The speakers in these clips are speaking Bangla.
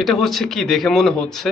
এটা হচ্ছে কি দেখে মনে হচ্ছে?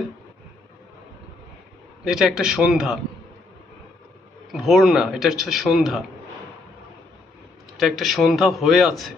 এটা একটা সন্ধ্যা। ভোর না, এটা হচ্ছে সন্ধ্যা। এটা একটা সন্ধ্যা হয়ে আছে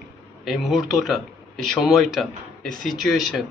এই মুহূর্তটা, এই সময়টা, এই সিচুয়েশন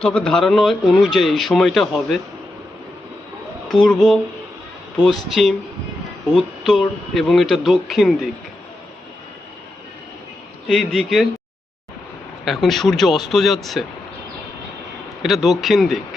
তবে ধারণা অনুযায়ী সময়টা হবে। পূর্ব, পশ্চিম, উত্তর এবং এটা দক্ষিণ দিক। এই দিকে এখন সূর্য অস্ত যাচ্ছে। এটা দক্ষিণ দিক।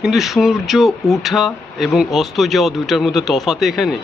কিন্তু সূর্য উঠা এবং অস্ত যাওয়া দুইটার মধ্যে তফাতে এখানে।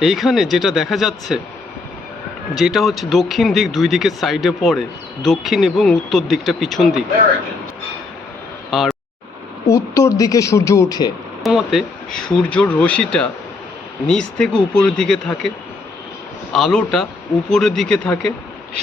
এইখানে যেটা দেখা যাচ্ছে, যেটা হচ্ছে দক্ষিণ দিক দুই দিকের সাইডে পড়ে, দক্ষিণ এবং উত্তর দিকটা পিছন দিক। উত্তর দিকে সূর্য ওঠে। মতে সূর্যর রশ্মিটা নিচ থেকে উপরের দিকে থাকে, আলোটা উপরের দিকে থাকে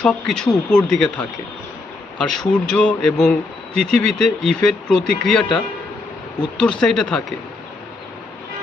সব কিছু উপর দিকে থাকে। আর সূর্য এবং পৃথিবীতে ইফেক্ট প্রতিক্রিয়াটা উত্তর সাইডে থাকে।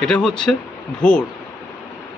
এটা হচ্ছে ভোর।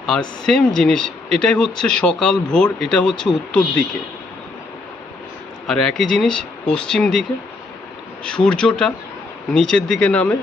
আর সেম জিনিস, এটাই হচ্ছে সকাল ভোর, এটা হচ্ছে উত্তর দিকে। আর একই জিনিস পশ্চিম দিকে, সূর্যটা নিচের দিকে নামে,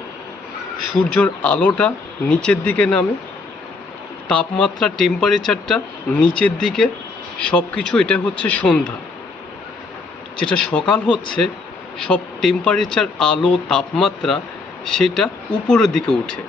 সূর্যর আলোটা নিচের দিকে নামে, তাপমাত্রা টেম্পারেচারটা নিচের দিকে সব কিছু এটা হচ্ছে সন্ধ্যা। যেটা সকাল হচ্ছে, সব টেম্পারেচার আলো, তাপমাত্রা সেটা উপরের দিকে ওঠে।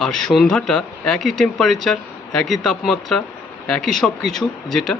আর সন্ধ্যাটা একই টেম্পারেচার একই তাপমাত্রা, একই সব কিছু যেটা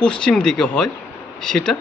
পশ্চিম দিকে হয়, সেটা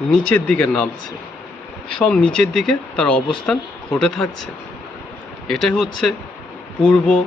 নিচের দিকে নামছে। সব নিচের দিকে তার অবস্থান ঘটে থাকছে। এটাই হচ্ছে পূর্ব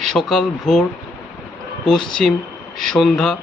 সকাল ভোর, পশ্চিম সন্ধ্যা,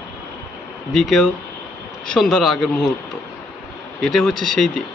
বিকেল সন্ধ্যার আগের মুহূর্ত। এটা হচ্ছে সেই দিক।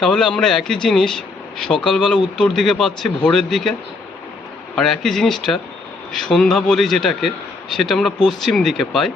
তাহলে আমরা একই জিনিস সকালবেলা উত্তর দিকে পাচ্ছি, ভোরের দিকে। আর একই জিনিসটা, সন্ধ্যা বলি যেটাকে, সেটা আমরা পশ্চিম দিকে পাই,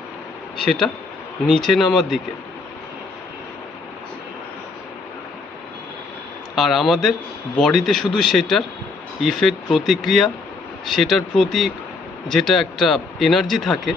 সেটা নিচে নামার দিকে। আর আমাদের বডিতে শুধু সেটার ইফেক্ট প্রতিক্রিয়া, সেটার প্রতি যেটা একটা এনার্জি থাকে,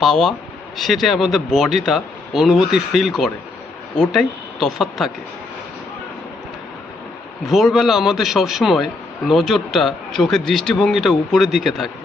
পাওয়া সেটা আমাদের বডিটা অনুভূতি ফিল করে। ওটাই তফাৎ থাকে। ভোরবেলা আমাদের সবসময় নজরটা, চোখের দৃষ্টিভঙ্গিটা উপরের দিকে থাকে।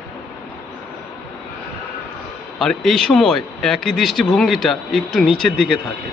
আর এই সময় একই দৃষ্টিভঙ্গিটা একটু নিচের দিকে থাকে।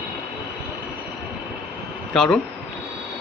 কারণ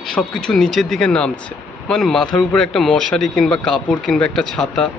সব কিছু নিচের দিকে নামছে। মানে মাথার উপরে একটা মশারি কিংবা কাপড় কিংবা একটা ছাতা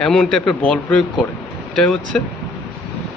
এমন টাইপের বল প্রয়োগ করে। এটাই হচ্ছে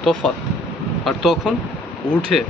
তফাৎ। আর তখন উঠে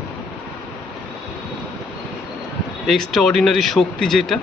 এক্সট্রা অর্ডিনারি শক্তি যেটা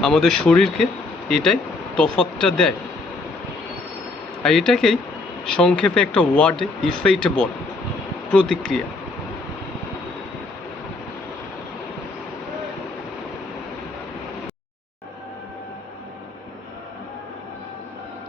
আমাদের শরীরকে, এটাই তফাতটা দেয়। আর এটাকেই সংক্ষেপে একটা ওয়ার্ডে ইফেক্ট বল প্রতিক্রিয়া।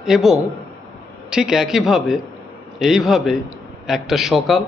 এবং ঠিক একইভাবে এইভাবে একটা সকাল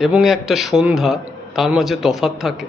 এবং একটা সন্ধ্যা তার মাঝে তফাৎ থাকে।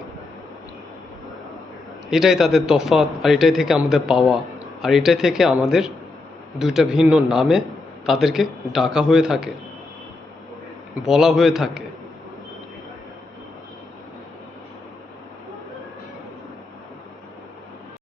এটাই তাদের তফাৎ, আর এটাই থেকে আমাদের পাওয়া, আর এটাই থেকে আমাদের দুইটা ভিন্ন নামে তাদেরকে ডাকা হয়ে থাকে, বলা হয়ে থাকে।